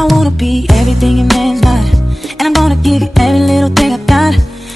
I wanna be everything a man's not. And I'm gonna give you every little thing I got.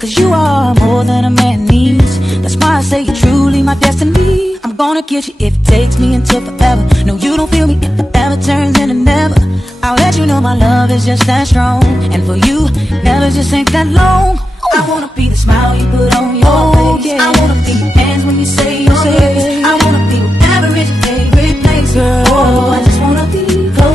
Cause you are more than a man needs. That's why I say you're truly my destiny. I'm gonna get you if it takes me until forever. No, you don't feel me if it ever turns into never. I'll let you know my love is just that strong. And for you, never just ain't that long. I wanna be the smile you put on your Oh, face. yeah. I wanna be your hands when you say your oh, Say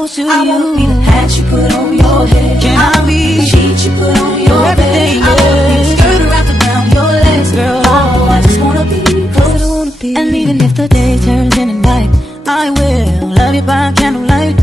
close, to I wanna you. be the hat you put on your head. Can I be the sheet you put on your everything, bed? I wanna be the yeah. skirt wrapped around your legs. Girl. Oh, I just wanna be close. I wanna be. And even if the day turns into night, I will love you by candlelight.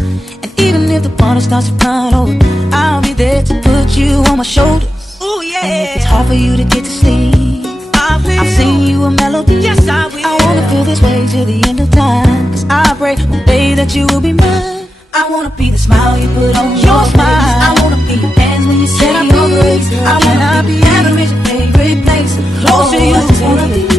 And even if the water starts to run over, I'll be there to put you on my shoulders. Ooh, And if yeah. it's hard for you to get to sleep, I will. I'll sing you a melody. Yes, I will. I wanna feel this way till the end of time. Cause I pray one day that you will be mine. I wanna be the smile you put on your, smile. I wanna be your hands when you say your grace. I wanna be wherever your favorite place. Close to you, I just wanna be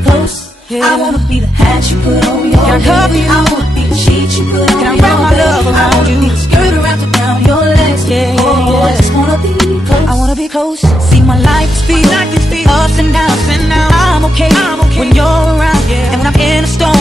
close. I wanna be the hat you put on your head. I wanna be the sheet you put on Can I your wrap my bed. I wanna you? be the skirt wrapped around your legs. Yeah, oh. I just wanna be close. I wanna be close. See my life is filled, life is ups and downs. I'm okay, I'm okay. when you're around. Yeah. And when I'm in a storm,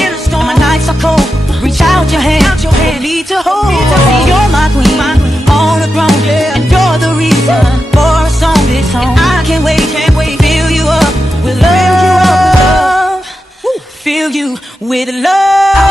you with love.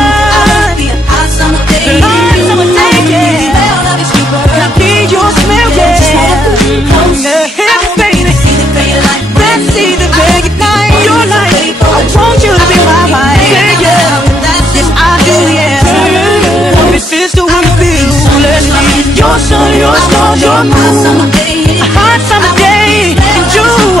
Your your moon. A hot summer day, and you, oh,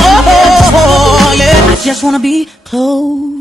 oh, oh, oh, yeah. I just wanna be close.